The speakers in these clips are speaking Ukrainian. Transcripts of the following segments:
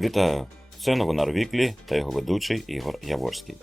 Вітаю! Це новина Віклі та його ведучий Ігор Яворський.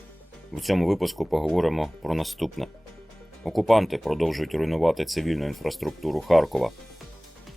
У цьому випуску поговоримо про наступне: окупанти продовжують руйнувати цивільну інфраструктуру Харкова.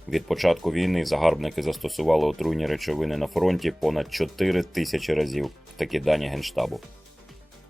Від початку війни загарбники застосували отруйні речовини на фронті понад 4 тисячі разів. Такі дані генштабу.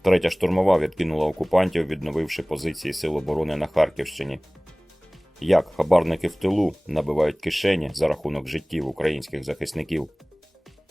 Третя штурмова відкинула окупантів, відновивши позиції Сил оборони на Харківщині. Як хабарники в тилу набивають кишені за рахунок життів українських захисників.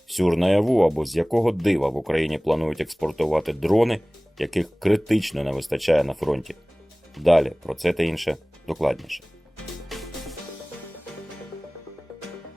Сюр наяву або з якого дива в Україні планують експортувати дрони, яких критично не вистачає на фронті. Далі про це та інше докладніше.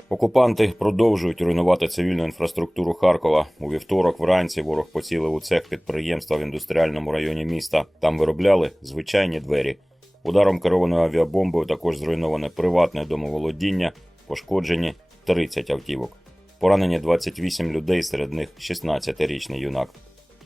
Окупанти продовжують руйнувати цивільну інфраструктуру Харкова. У вівторок вранці ворог поцілив у цех підприємства в індустріальному районі міста. Там виробляли звичайні двері. Ударом керованою авіабомбою також зруйноване приватне домоволодіння, пошкоджені 30 автівок. Поранені 28 людей, серед них 16-річний юнак.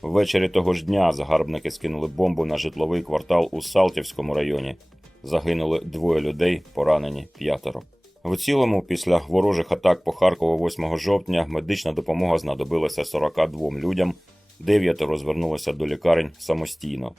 Ввечері того ж дня загарбники скинули бомбу на житловий квартал у Салтівському районі. Загинули двоє людей, поранені п'ятеро. В цілому, після ворожих атак по Харкову 8 жовтня медична допомога знадобилася 42 людям, дев'ятеро звернулося до лікарень самостійно.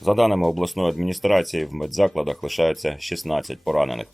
За даними обласної адміністрації, в медзакладах лишається 16 поранених.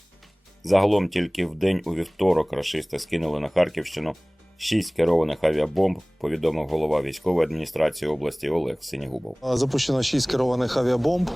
Загалом тільки в день у вівторок рашисти скинули на Харківщину 6 керованих авіабомб, повідомив голова військової адміністрації області Олег Синігубов. Запущено шість керованих авіабомб.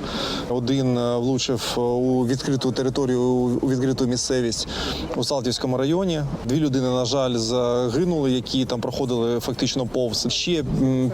Один е, влучив е, у відкриту територію, у відкриту місцевість у Салтівському районі. Дві людини, на жаль, загинули, які там проходили фактично повз. Ще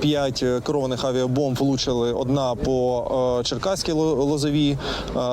п'ять е, керованих авіабомб влучили. Одна по Черкаській Ло- лозовій,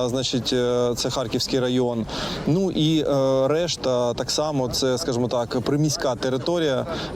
значить, це Харківський район. Ну і решта так само, це, скажімо так, приміська територія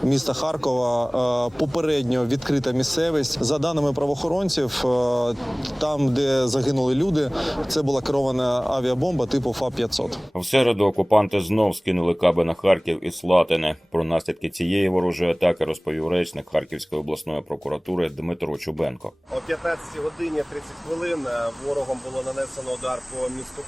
міста Харкова. е, Попередньо відкрита місцевість. За даними правоохоронців, е, там, де загинули люди, це була керована авіабомба типу ФА-500. В середу окупанти знов скинули каби на Харків і Слатине. Про наслідки цієї ворожої атаки розповів речник Харківської обласної прокуратури Дмитро Чубенко. О 15 годині 30 хвилин е, ворогом було нанесено удар по місту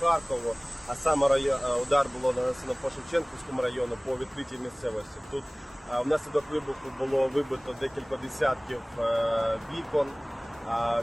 Харкову, а саме удар було нанесено по Шевченківському району по відкритій місцевості. Тут внаслідок вибуху було вибито декілька десятків е, вікон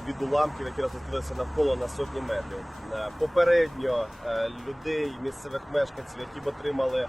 від уламків, які розлетілися навколо на сотні метрів. Е, Попередньо е, людей, місцевих мешканців, які б отримали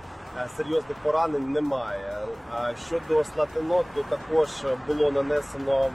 серйозних поранень, немає. Щодо Слатино, то також було нанесено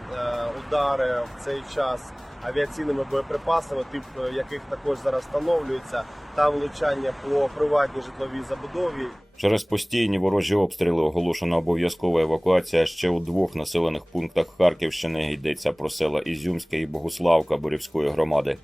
удари в цей час авіаційними боєприпасами, тип яких також зараз встановлюється. Там влучання по приватній житловій забудові. Через постійні ворожі обстріли оголошена обов'язкова евакуація ще у двох населених пунктах Харківщини. Йдеться про села Ізюмське і Богуславка Борівської громади.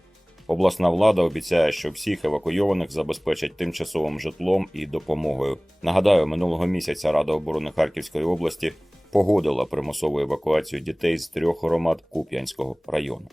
Обласна влада обіцяє, що всіх евакуйованих забезпечать тимчасовим житлом і допомогою. Нагадаю, минулого місяця Рада оборони Харківської області погодила примусову евакуацію дітей з трьох громад Куп'янського району.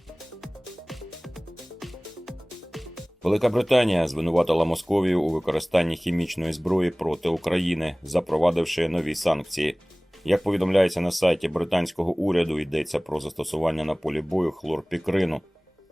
Велика Британія звинуватила Московію у використанні хімічної зброї проти України, запровадивши нові санкції. Як повідомляється на сайті британського уряду, йдеться про застосування на полі бою хлорпікрину.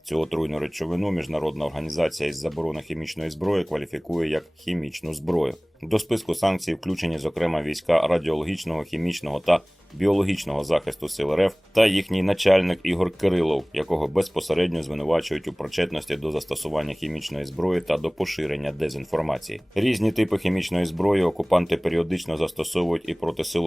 Цю отруйну речовину міжнародна організація із заборони хімічної зброї кваліфікує як хімічну зброю. До списку санкцій включені, зокрема, війська радіологічного, хімічного та біологічного захисту сил РФ та їхній начальник Ігор Кирилов, якого безпосередньо звинувачують у причетності до застосування хімічної зброї та до поширення дезінформації. Різні типи хімічної зброї окупанти періодично застосовують і проти сил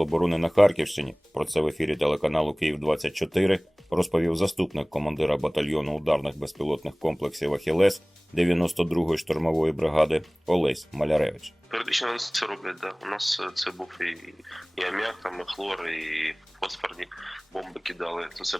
оборони на Харківщині. Про це в ефірі телеканалу Київ 24 розповів заступник командира батальйону ударних безпілотних комплексів Ахілес 92-ї штурмової бригади Олесь Маляревич. Періодично вони це роблять, да. У нас е, це був і, і аміак, там, і хлор, і фосфорні бомби кидали. То це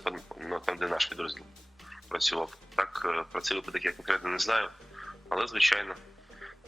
ну, там, де наш підрозділ працював. Так, про цей випадок я конкретно не знаю, але звичайно.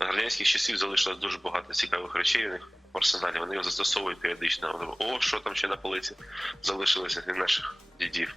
На радянських часів залишилось дуже багато цікавих речей у них в арсеналі. Вони його застосовують періодично. О, що там ще на полиці залишилося від наших дідів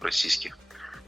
російських.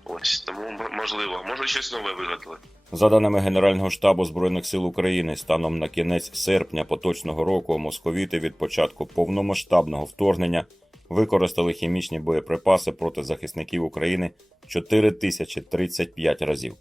Ось тому можливо, може щось нове вигадали. За даними Генерального штабу Збройних сил України, станом на кінець серпня поточного року московіти від початку повномасштабного вторгнення використали хімічні боєприпаси проти захисників України 4035 разів.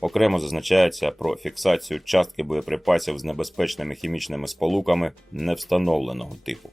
Окремо зазначається про фіксацію частки боєприпасів з небезпечними хімічними сполуками невстановленого типу.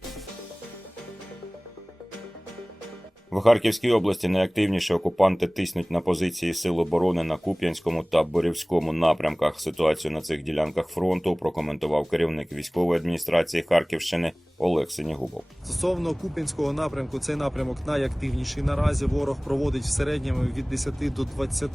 В Харківській області найактивніше окупанти тиснуть на позиції сил оборони на Куп'янському та Борівському напрямках. Ситуацію на цих ділянках фронту прокоментував керівник військової адміністрації Харківщини Олег Синігубов. Стосовно Куп'янського напрямку, цей напрямок найактивніший наразі. Ворог проводить в середньому від 10 до 20,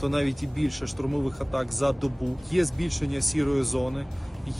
то навіть і більше штурмових атак за добу. Є збільшення сірої зони,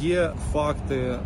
є факти е,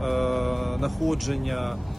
знаходження е,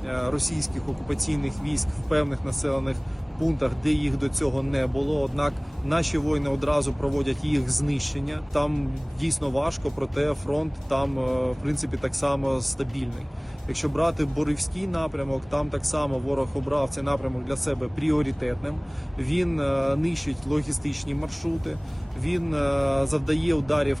російських окупаційних військ в певних населених пунктах, де їх до цього не було. Однак наші воїни одразу проводять їх знищення. Там дійсно важко, проте фронт там е, в принципі так само стабільний. Якщо брати Боривський напрямок, там так само ворог обрав цей напрямок для себе пріоритетним. Він е, нищить логістичні маршрути, він е, завдає ударів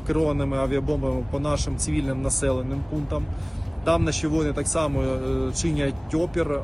керованими авіабомбами по нашим цивільним населеним пунктам. Там наші воїни так само е, чинять опір, е,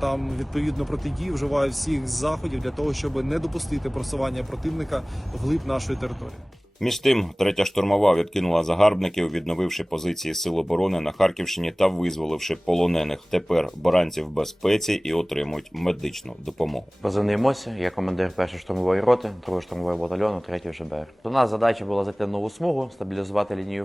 там відповідно протидії вживають всіх заходів для того, щоб не допустити просування противника вглиб нашої території. Між тим, третя штурмова відкинула загарбників, відновивши позиції сил оборони на Харківщині та визволивши полонених. Тепер баранці в безпеці і отримують медичну допомогу. Позивнаймося, я командир першої штурмової роти, другого штурмового батальйону, 3 ЖБР. До нас задача була зайти нову смугу, стабілізувати лінію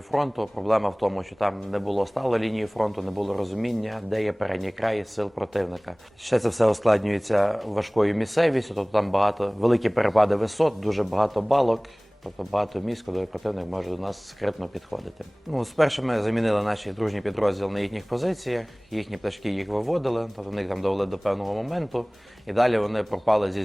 фронту. Проблема в тому, що там не було стало лінії фронту, не було розуміння, де є передній край сил противника. Ще це все ускладнюється важкою місцевістю, тобто там багато великі перепади висот, дуже багато балок. Тобто багато місць, куди противник може до нас скритно підходити. Ну, спершу ми замінили наші дружні підрозділи на їхніх позиціях, їхні пташки їх виводили, тобто вони їх там довели до певного моменту, і далі вони пропали зі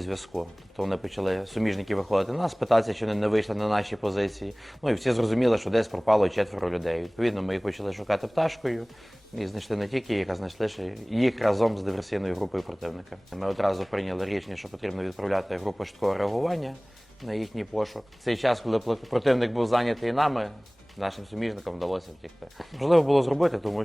зв'язку. Тобто вони почали суміжники виходити на нас, питатися, чи вони не вийшли на наші позиції. Ну і всі зрозуміли, що десь пропало четверо людей. Відповідно, ми їх почали шукати пташкою і знайшли не тільки їх, а знайшли ще їх разом з диверсійною групою противника. Ми одразу прийняли рішення, що потрібно відправляти групу швидкого реагування на їхній пошук. Цей час, коли противник був зайнятий нами, нашим суміжникам вдалося втікти. Можливо було зробити, тому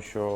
що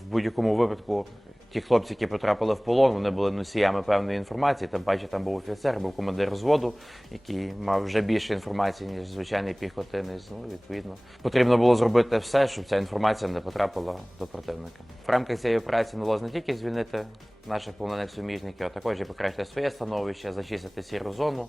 в будь-якому випадку ті хлопці, які потрапили в полон, вони були носіями певної інформації. Тим паче там був офіцер, був командир взводу, який мав вже більше інформації, ніж звичайний піхотинець. Ну, відповідно, потрібно було зробити все, щоб ця інформація не потрапила до противника. В рамках цієї операції вдалося не тільки звільнити наших полонених суміжників, а також і покращити своє становище, зачистити сіру зону,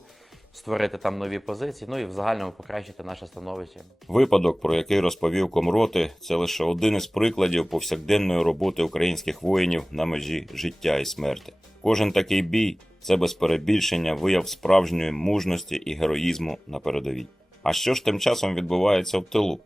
створити там нові позиції, ну і в загальному покращити наше становище. Випадок, про який розповів комроти, це лише один із прикладів повсякденної роботи українських воїнів на межі життя і смерті. Кожен такий бій це без перебільшення вияв справжньої мужності і героїзму на передовій. А що ж тим часом відбувається в тилу?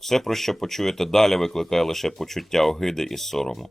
Все, про що почуєте далі, викликає лише почуття огиди і сорому.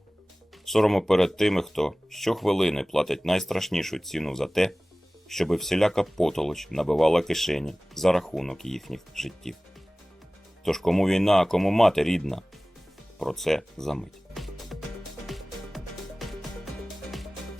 Сорому перед тими, хто щохвилини платить найстрашнішу ціну за те, щоби всіляка потолоч набивала кишені за рахунок їхніх життів. Тож кому війна, а кому мати рідна? Про це за мить.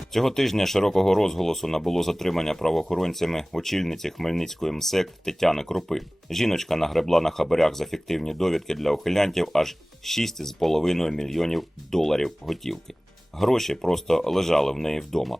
Цього тижня широкого розголосу набуло затримання правоохоронцями очільниці Хмельницької МСЕК Тетяни Крупи. Жіночка нагребла на хабарях за фіктивні довідки для ухилянтів аж 6,5 мільйонів доларів готівки. Гроші просто лежали в неї вдома.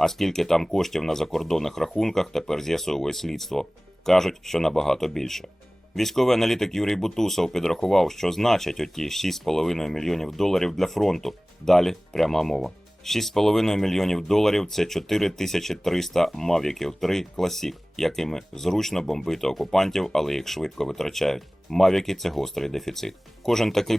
А скільки там коштів на закордонних рахунках тепер з'ясовує слідство. Кажуть, що набагато більше. Військовий аналітик Юрій Бутусов підрахував, що значать оті 6,5 мільйонів доларів для фронту. Далі пряма мова. 6,5 мільйонів доларів це 4300 Мавіків 3 Classic, якими зручно бомбити окупантів, але їх швидко витрачають. Мавіки це гострий дефіцит. Кожен такий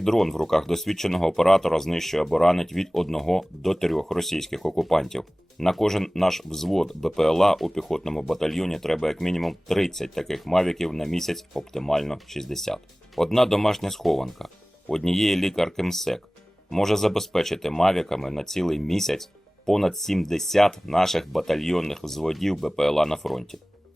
дрон в руках досвідченого оператора знищує або ранить від 1 до 3 російських окупантів. На кожен наш взвод БПЛА у піхотному батальйоні треба як мінімум 30 таких мавіків на місяць, оптимально 60. Одна домашня схованка однієї лікарки МСЕК може забезпечити мавіками на цілий місяць понад 70 наших батальйонних взводів БПЛА на фронті.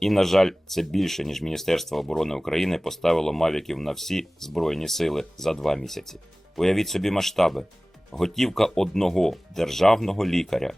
І, на жаль, це більше, ніж Міністерство оборони України поставило мавіків на всі збройні сили за два місяці. Уявіть собі масштаби: готівка одного державного лікаря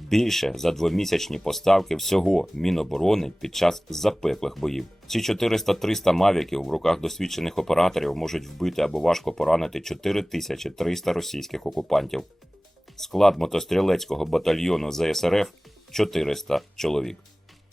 більше за двомісячні поставки всього Міноборони під час запеклих боїв. Ці 400-300 мавіків в руках досвідчених операторів можуть вбити або важко поранити 4300 російських окупантів. Склад мотострілецького батальйону ЗСРФ 400 чоловік.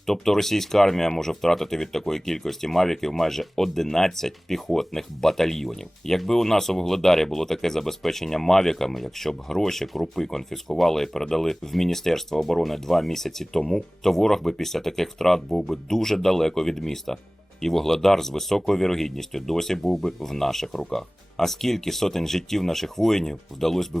Тобто російська армія може втратити від такої кількості мавіків майже 11 піхотних батальйонів. Якби у нас у Вугледарі було таке забезпечення мавіками, якщо б гроші крупи конфіскували і передали в Міністерство оборони два місяці тому, то ворог би після таких втрат був би дуже далеко від міста, і Вугледар з високою вірогідністю досі був би в наших руках. А скільки сотень життів наших воїнів вдалося би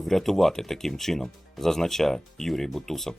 врятувати таким чином, зазначає Юрій Бутусов.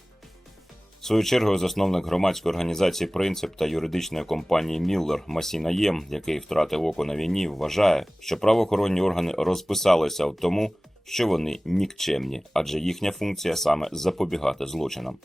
Свою чергою засновник громадської організації Принцип та юридичної компанії Міллер Масіна Єм, який втратив око на війні, вважає, що правоохоронні органи розписалися в тому, що вони нікчемні, адже їхня функція саме запобігати злочинам.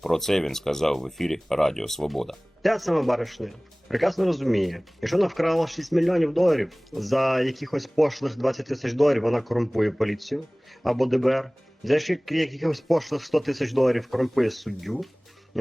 Про це він сказав в ефірі Радіо Свобода. Ця сама баришня прекрасно розуміє, якщо вона вкрала 6 мільйонів доларів за якихось пошлих 20 тисяч доларів, вона корумпує поліцію або ДБР. За ще якихось пошлих 100 тисяч доларів корумпує суддю,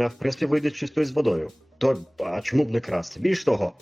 в принципі, вийде чистою з водою. То а чому б не красти? Більш того,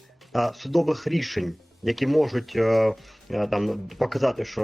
судових рішень, які можуть е, е, там показати, що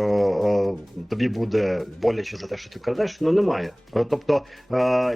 е, тобі буде боляче за те, що ти крадеш, ну немає. Тобто,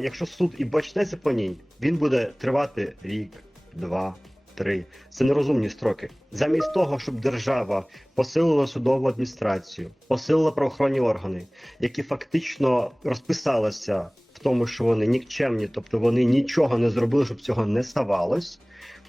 якщо суд і почнеться по ній, він буде тривати рік, два, три. Це нерозумні строки. Замість того, щоб держава посилила судову адміністрацію, посилила правоохоронні органи, які фактично розписалися в тому, що вони нікчемні, тобто вони нічого не зробили, щоб цього не ставалось.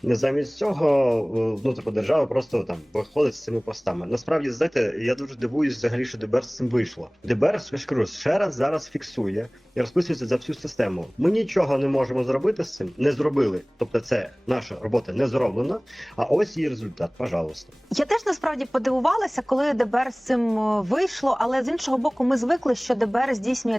Замість цього, е, ну типу, держава просто там виходить з цими постами. Насправді, знаєте, я дуже дивуюсь взагалі, що ДБР з цим вийшло. ДБР, я ще раз зараз фіксує і розписується за всю систему. Ми нічого не можемо зробити з цим, не зробили. Тобто, це наша робота не зроблена. А ось її результат, пожалуйста. Я теж насправді подивувалася, коли ДБР з цим е, вийшло, але з іншого боку, ми звикли, що ДБР здійснює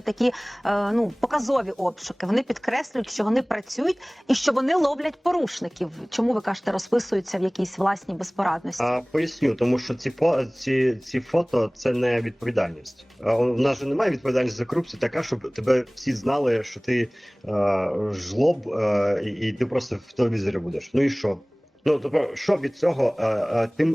такі е, ну показові обшуки. Вони підкреслюють, що вони працюють і що вони ловлять порушників. Чому ви кажете, розписуються в якійсь власній безпорадності? А поясню, тому що ці ці, ці фото це не відповідальність. А у нас же немає відповідальності за корупцію, така, щоб тебе всі знали, що ти е, жлоб е, і, ти просто в телевізорі будеш. Ну і що? Ну тобто, що від цього е, е, тим,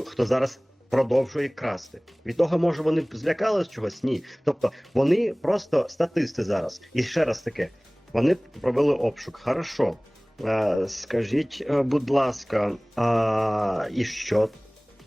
хто зараз продовжує красти? Від того, може, вони злякались чогось? Ні. Тобто вони просто статисти зараз. І ще раз таке, вони провели обшук. Хорошо. Е, Скажіть, е, будь ласка, а, і що?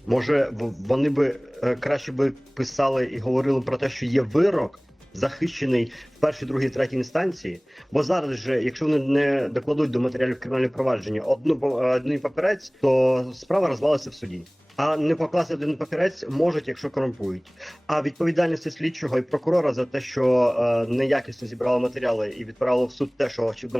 Може, вони би е, краще би писали і говорили про те, що є вирок, захищений в першій, другій, третій інстанції. Бо зараз же, якщо вони не докладуть до матеріалів кримінального провадження одну один папірець, то справа розвалиться в суді. А не покласти один папірець можуть, якщо корумпують. А відповідальності слідчого і прокурора за те, що е, неякісно зібрали матеріали і відправили в суд те, що очевидно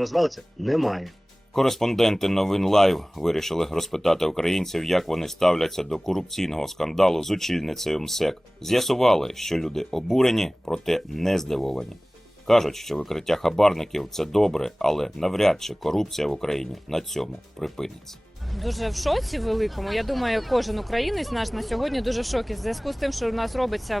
розвалиться, немає. Кореспонденти новин Лайв вирішили розпитати українців, як вони ставляться до корупційного скандалу з очільницею МСЕК. З'ясували, що люди обурені, проте не здивовані. Кажуть, що викриття хабарників це добре, але навряд чи корупція в Україні на цьому припиниться. дуже в шоці великому. Я думаю, кожен українець наш на сьогодні дуже в шокі в зв'язку з тим, що у нас робиться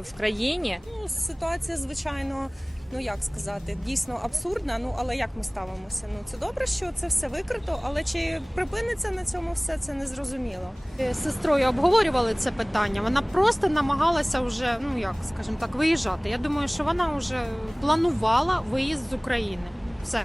в країні. Ну, ситуація, звичайно, ну як сказати, дійсно абсурдна. Ну але як ми ставимося? Ну це добре, що це все викрито, але чи припиниться на цьому все це незрозуміло. З сестрою обговорювали це питання. Вона просто намагалася вже, ну як скажімо так, виїжджати. Я думаю, що вона вже планувала виїзд з України. Все.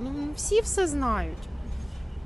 Ну, всі все знають.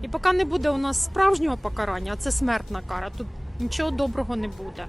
І поки не буде у нас справжнього покарання, а це смертна кара, тут нічого доброго не буде.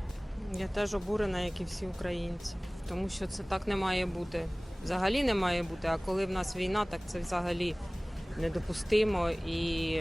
Я теж обурена, як і всі українці, тому що це так не має бути. Взагалі не має бути. А коли в нас війна, так це взагалі недопустимо і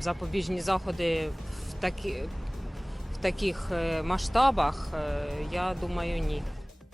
запобіжні заходи в такі. В таких е, масштабах, е, я думаю, ні.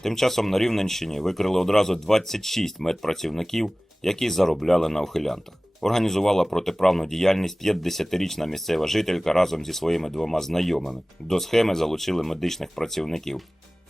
Тим часом на Рівненщині викрили одразу 26 медпрацівників, які заробляли на ухилянтах. Організувала протиправну діяльність 50-річна місцева жителька разом зі своїми двома знайомими. До схеми залучили медичних працівників.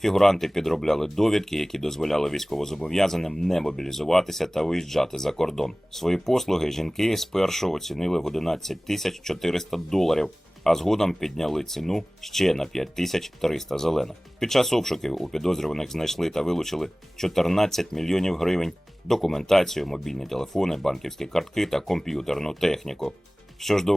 Фігуранти підробляли довідки, які дозволяли військовозобов'язаним не мобілізуватися та виїжджати за кордон. Свої послуги жінки спершу оцінили в 11 тисяч 400 доларів, а згодом підняли ціну ще на 5300 зелених. Під час обшуків у підозрюваних знайшли та вилучили 14 мільйонів гривень, документацію, мобільні телефони, банківські картки та комп'ютерну техніку. Що ж до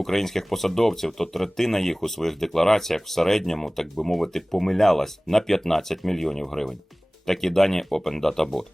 українських посадовців, то третина їх у своїх деклараціях в середньому, так би мовити, помилялась на 15 мільйонів гривень. Такі дані Open Data Bot.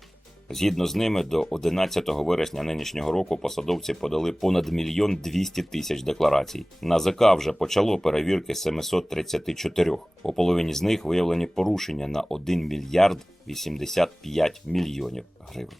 Згідно з ними, до 11 вересня нинішнього року посадовці подали понад мільйон 200 тисяч декларацій. НАЗК вже почало перевірки 734. У половині з них виявлені порушення на 1 мільярд 85 мільйонів гривень.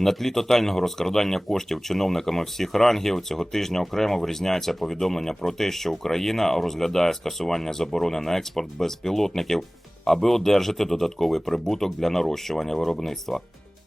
На тлі тотального розкрадання коштів чиновниками всіх рангів цього тижня окремо вирізняється повідомлення про те, що Україна розглядає скасування заборони на експорт безпілотників, аби одержати додатковий прибуток для нарощування виробництва.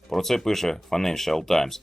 Про це пише Financial Times.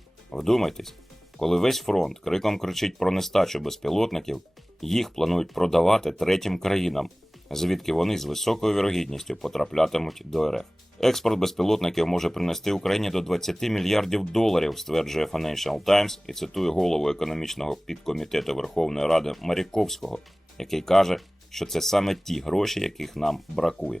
Вдумайтесь, коли весь фронт криком кричить про нестачу безпілотників, їх планують продавати третім країнам, звідки вони з високою вірогідністю потраплятимуть до РФ. Експорт безпілотників може принести Україні до 20 мільярдів доларів, стверджує Financial Times і цитує голову економічного підкомітету Верховної Ради Маріковського, який каже, що це саме ті гроші, яких нам бракує.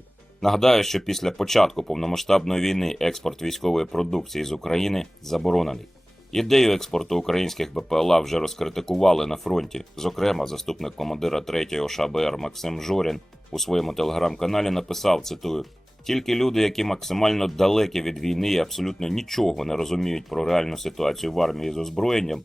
Нагадаю, що після початку повномасштабної війни експорт військової продукції з України заборонений. Ідею експорту українських БПЛА вже розкритикували на фронті. Зокрема, заступник командира 3-го ШБР Максим Жорін у своєму телеграм-каналі написав: цитую: тільки люди, які максимально далекі від війни і абсолютно нічого не розуміють про реальну ситуацію в армії з озброєнням,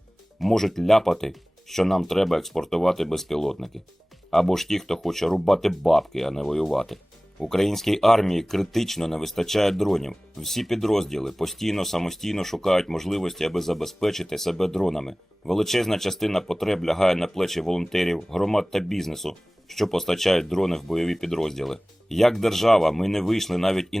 можуть ляпати, що нам треба експортувати безпілотники. Або ж ті, хто хоче рубати бабки, а не воювати. Українській армії критично не вистачає дронів. Всі підрозділи постійно самостійно шукають можливості, аби забезпечити себе дронами. Величезна частина потреб лягає на плечі волонтерів, громад та бізнесу, що постачають дрони в бойові підрозділи. Як держава, ми не вийшли навіть і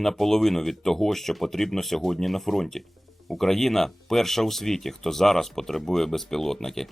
наполовину від того, що потрібно сьогодні на фронті. Україна перша у світі, хто зараз потребує безпілотники.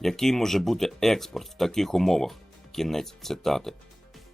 Який може бути експорт в таких умовах? Кінець цитати.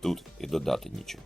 Тут і додати нічого.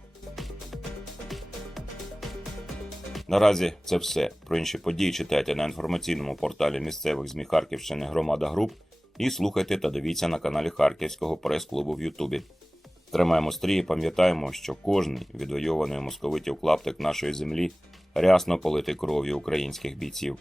Наразі це все. Про інші події читайте на інформаційному порталі місцевих ЗМІ Харківщини Громада Груп і слухайте та дивіться на каналі Харківського прес-клубу в Ютубі. Тримаємо стрій і пам'ятаємо, що кожний відвойований московитів клаптик нашої землі рясно политий кров'ю українських бійців.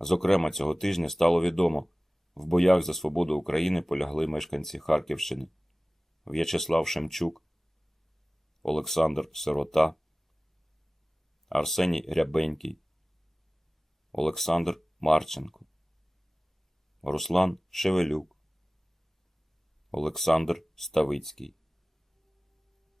Зокрема, цього тижня стало відомо, в боях за свободу України полягли мешканці Харківщини В'ячеслав Шемчук, Олександр Сирота, Арсеній Рябенький, Олександр Марченко, Руслан Шевелюк, Олександр Ставицький,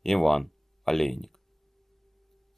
Іван Алейнік.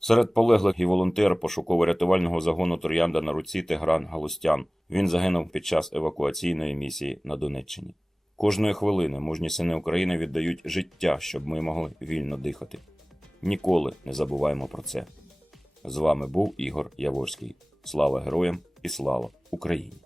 Серед полеглих і волонтер пошуково-рятувального загону Троянда на руці Тигран Галустян. Він загинув під час евакуаційної місії на Донеччині. Кожної хвилини мужні сини України віддають життя, щоб ми могли вільно дихати. Ніколи не забуваємо про це. З вами був Ігор Яворський. Слава героям і слава Україні!